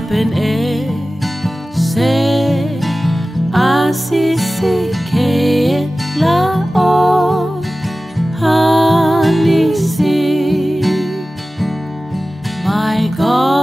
open air. Se asisi la o hanisi. My God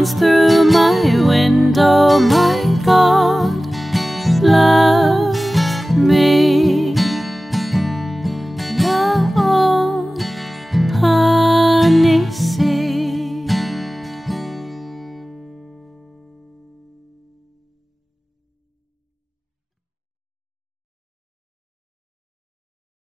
shines through